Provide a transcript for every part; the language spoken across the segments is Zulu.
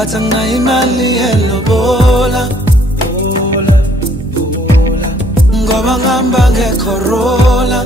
bathi anginayo imali yelobola ngoba ngihamba ngekhorola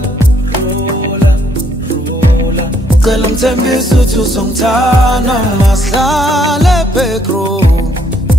cela umthembise uthi uzongithanda ungahlale backroom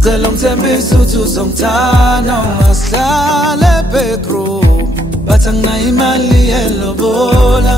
cela umthembise uthi uzongithanda ungahlale backroom bathi anginayo imali yelobola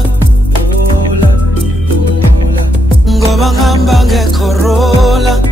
ngoba ngihamba ngekhorola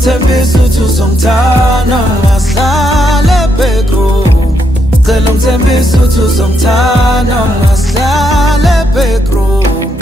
cela umthembise uthi uzongithanda ungahlale backroom cela umthembise uthi uzongithanda ungahlale backroom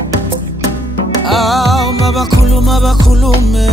awu mabakhuluma bakhulume.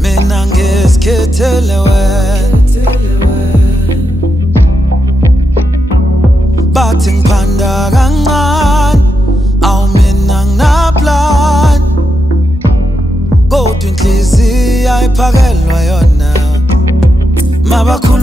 Mina ngezikhethele wena.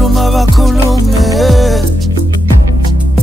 Mabakhuluma bakhulume.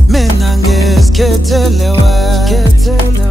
Mina ngezikhethele wena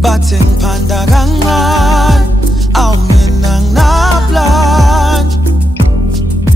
bathi ngiphanda kancane awu mina nginaplan.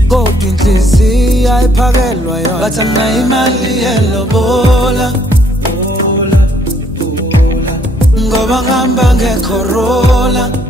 Kodwa inhliziyo ayiphakelwa yona. Bathi anginayo imali yelobola. Ngoba ngihamba ngekhorola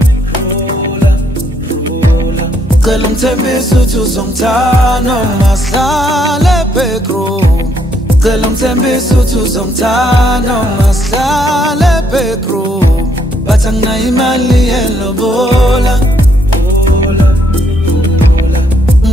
cela umthembise uthi uzongithanda ungahlale backroom cela umthembise uthi uzongithanda ungahlale backroom bathi anginayo imali yelobola.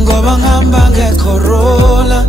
Ngoba ngihamba ngekhorola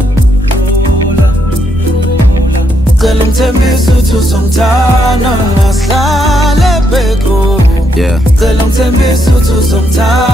cela umthembise uthi uzongithanda ungahlale backroom Yeah. cela umthembise uthi uzongithanda Ngangishisi,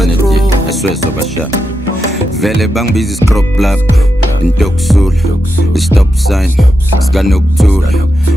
energy. I swear, so basha. shot. Vele bang busy scrub black. Into yokusula, i-stop sign, sikanokuthula,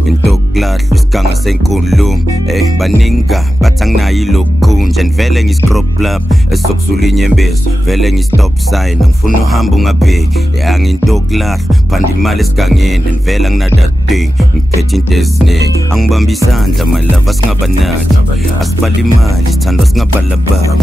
into yokulahla, isiganga senkulumo. Eh, baninga, bathi anginayo ilokhunja, vele ngiscrop lapha, esokusula inyembezi, vele ngi-stop sign, angifuna uhamba ungabheki, ya nginto yokulahla, phanda imali esigangeni, and vele anginadading, ngiphethe into eziningi, angibambi isandla, my love, asingabanaki, asibala imali, sithandwa singabalabala,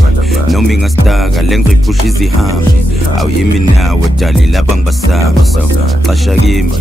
noma ingastaka, le ngizoyiphusha izihambi, awuyimi nawe, dali laba ngibasaba, so, qasha kimi,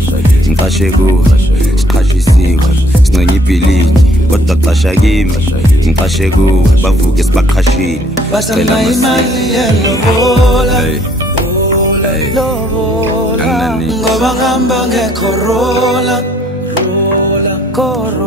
ngiqashe kuwe, siqashisiwe, sincenye ibhilidi, kodwa qasha kimi, ngiqashe kuwe, bavuke sibaqashile, bathi Cela anginayo amasiko. imali yelobola Hey, hey, lobola Anginaniki. ngoba ngihamba ngekhorola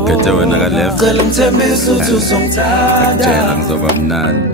Phethe wena ka left. cela umthembise uthi tshela uzongithanda ngizoba mnandi,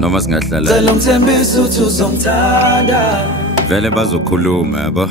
noma singahlala, cela umthembise uthi uzongithanda vele bazokhuluma, yabo,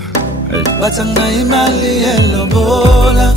bathi anginayo imali yelobola.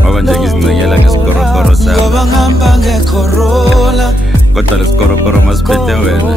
Ngoba nje ngizincengela ngesikorokoro sami. Ngoba ngihamba ngekhorola kodwa lesikorokoro masiphethe wena.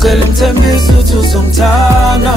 Cela umthembise uthi uzongithanda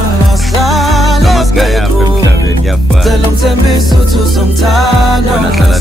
noma singayaphi backroom. emhlabeni kuyafana cela umthembise uthi uzongithanda Wena hlala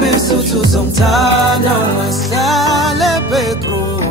Besuthu zomthanda ungahlale bedroom